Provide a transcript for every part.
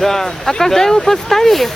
Да. А когда да. его поставили?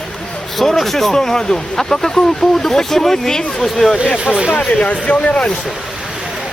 В 46 году. А по какому поводу, После почему войны, здесь? после Нет. Поставили, а сделали раньше.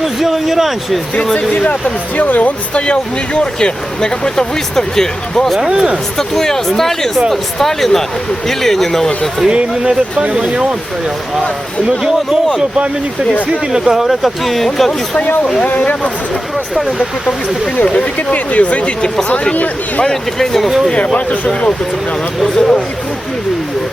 Ну, сделали не раньше, В сделали... 39-м сделали, он стоял в Нью-Йорке на какой-то выставке. Была Да? статуя Ну, Стали- не Сталина и Ленина вот это. И именно этот памятник. Не он стоял, а Но дело он, в том, он. что памятник-то действительно, как говорят, как и он, как он и стоял э, рядом со скульптурой Сталина на какой-то выставке в Нью-Йорке. В Википедии зайдите, посмотрите. Памятник Ленину в Киеве. Батюшка веревку цеплял.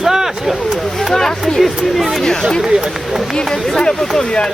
Сашка! Сашка, иди сними меня! Делятся. Я потом я.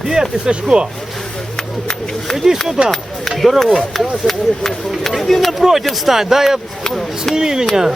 Где ты, Сашко? Иди сюда, дорогой. Иди напротив стань, да, я... Сними меня.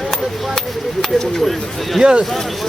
Я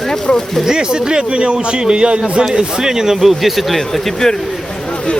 Не просто. 10 лет меня учили, я за Ле- с Лениным был 10 лет, а теперь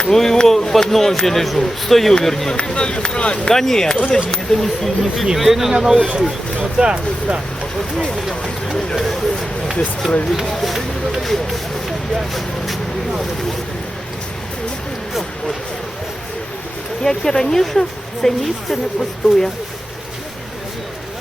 у его подножия лежу, стою вернее. Да нет, подожди, это не, с- не с ним. Ты меня научил. Вот так, вот так. Без крови. Як і раніше, це місце не пустує.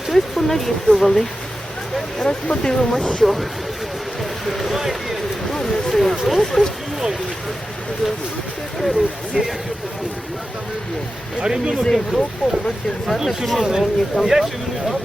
Щось понавітрювали. Зараз подивимось, що. Ну, не за Європу. корупції. А Не ребенок за Європу проти взятих чиновників. Я еще минуту.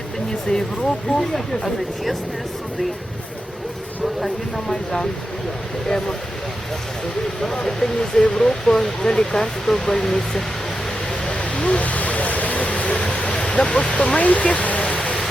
Это не за Европу, а за честные суды. Выходи на Майдан. Прямо. Это не за Европу, а за лекарства в больнице. Ну, на постаменті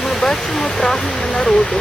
ми бачимо прагнення народу.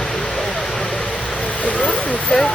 І зовсім це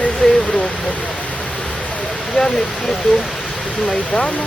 не за Європу. Я не піду з Майдану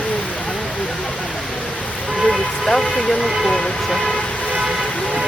до відставки Януковича.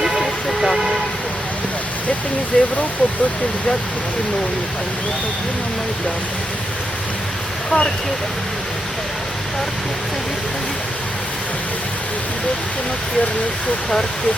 Если все так. Это не за Европу а против взятки чиновников. Выходи на Майдан. Харків. Харків це відповідь. Дочкину Керницю, Харків.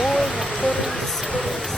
Ой, Борис, Борис.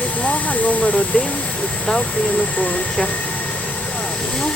Відмога номер один відставки Януковича. Ну,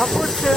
або це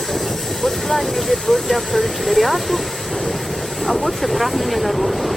послання від вождя пролетаріату, або це прагнення народу.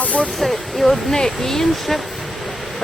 Або це і одне, і інше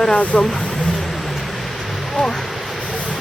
разом. О,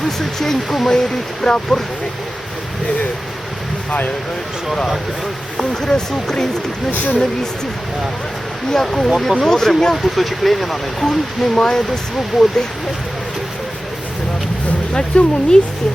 височенько майорить прапор Конгресу українських націоналістів. Ніякого відношення кун немає до свободи. На цьому місці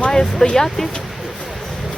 має стояти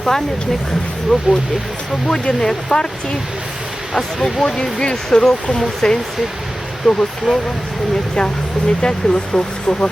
пам'ятник свободі. Свободі не як партії, а свободі в більш широкому сенсі того слова, поняття, поняття філософського.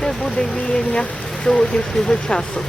Це буде віяння сьогоднішнього часу.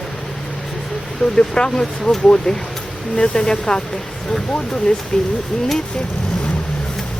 Люди прагнуть свободи, не залякати свободу, не спійнити,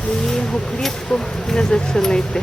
її у клітку не зачинити.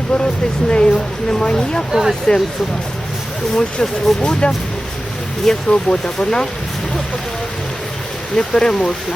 І боротися з нею немає ніякого сенсу, тому що свобода є свобода, вона непереможна.